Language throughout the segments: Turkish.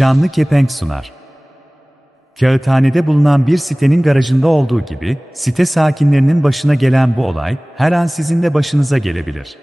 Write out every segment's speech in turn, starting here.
Şanlı Kepenk sunar. Kağıthanede bulunan bir sitenin garajında olduğu gibi, site sakinlerinin başına gelen bu olay, her an sizin de başınıza gelebilir.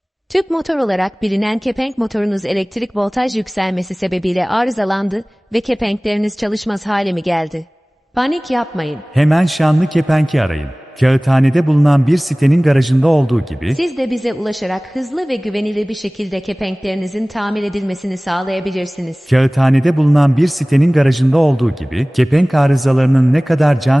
Tüp motor olarak bilinen kepenk motorunuz elektrik voltaj yükselmesi sebebiyle arızalandı ve kepenkleriniz çalışmaz hale mi geldi? Panik yapmayın. Hemen Şanlı Kepenk'i arayın. Kağıthanede bulunan bir sitenin garajında olduğu gibi, Siz de bize ulaşarak hızlı ve güvenilir bir şekilde kepenklerinizin tamir edilmesini sağlayabilirsiniz. Kağıthanede bulunan bir sitenin garajında olduğu gibi, kepenk arızalarının ne kadar can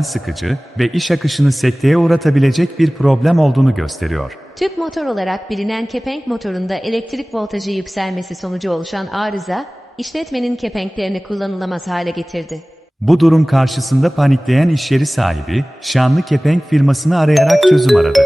sıkıcı ve iş akışını sekteye uğratabilecek bir problem olduğunu gösteriyor. Tüp motor olarak bilinen kepenk motorunda elektrik voltajı yükselmesi sonucu oluşan arıza, işletmenin kepenklerini kullanılamaz hale getirdi. Bu durum karşısında panikleyen iş yeri sahibi, Şanlı Kepenk firmasını arayarak çözüm aradı.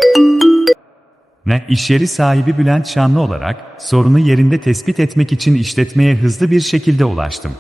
Ne iş yeri sahibi Bülent Şanlı olarak, sorunu yerinde tespit etmek için işletmeye hızlı bir şekilde ulaştım.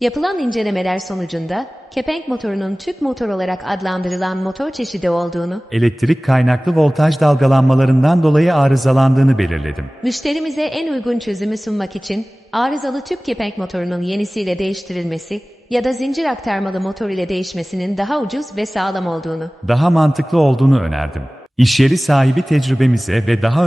Yapılan incelemeler sonucunda, kepenk motorunun tüp motor olarak adlandırılan motor çeşidi olduğunu, Elektrik kaynaklı voltaj dalgalanmalarından dolayı arızalandığını belirledim. müşterimize en uygun çözümü sunmak için arızalı tüp kepenk motorunun yenisiyle değiştirilmesi ya da zincir aktarmalı motor ile değişmesinin daha ucuz ve sağlam olduğunu, Daha mantıklı olduğunu önerdim. İş yeri sahibi tecrübemize ve daha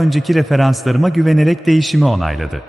önceki referanslarıma güvenerek değişimi onayladı.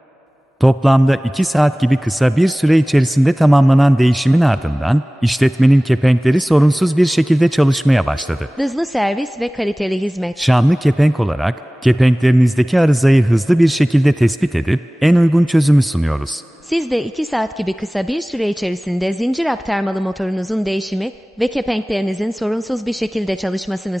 Toplamda 2 saat gibi kısa bir süre içerisinde tamamlanan değişimin ardından, işletmenin kepenkleri sorunsuz bir şekilde çalışmaya başladı. hızlı servis ve kaliteli hizmet. Şanlı kepenk olarak, kepenklerinizdeki arızayı hızlı bir şekilde tespit edip, en uygun çözümü sunuyoruz. Siz de 2 saat gibi kısa bir süre içerisinde zincir aktarmalı motorunuzun değişimi ve kepenklerinizin sorunsuz bir şekilde çalışmasını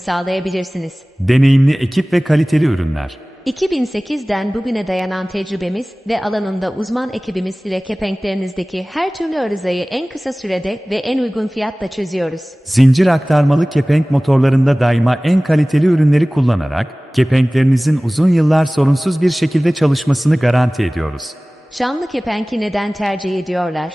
sağlayabilirsiniz. Deneyimli ekip ve kaliteli ürünler. 2008'den bugüne dayanan tecrübemiz ve alanında uzman ekibimiz ile kepenklerinizdeki her türlü arızayı en kısa sürede ve en uygun fiyatla çözüyoruz. Zincir aktarmalı kepenk motorlarında daima en kaliteli ürünleri kullanarak, kepenklerinizin uzun yıllar sorunsuz bir şekilde çalışmasını garanti ediyoruz. Şanlı kepenki neden tercih ediyorlar?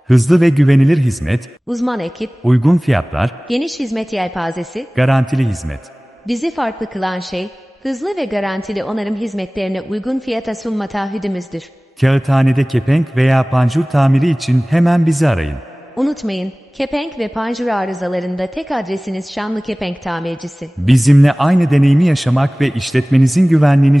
Hızlı ve güvenilir hizmet, Uzman ekip, uygun fiyatlar, geniş hizmet yelpazesi, garantili hizmet. bizi farklı kılan şey, hızlı ve garantili onarım hizmetlerine uygun fiyata sunma taahhüdümüzdür. Kağıthanede kepenk veya panjur tamiri için hemen bizi arayın. Unutmayın, kepenk ve panjur arızalarında tek adresiniz Şanlı Kepenk Tamircisi. Bizimle aynı deneyimi yaşamak ve işletmenizin güvenliğini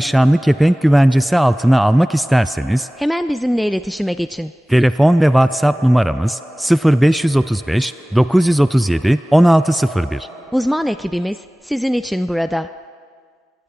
şanlı kepenk güvencesi altına almak isterseniz, Hemen bizimle iletişime geçin. telefon ve WhatsApp numaramız 0535 937 1601. Uzman ekibimiz sizin için burada.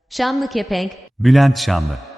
Şanlı Kepenk Bülent Şanlı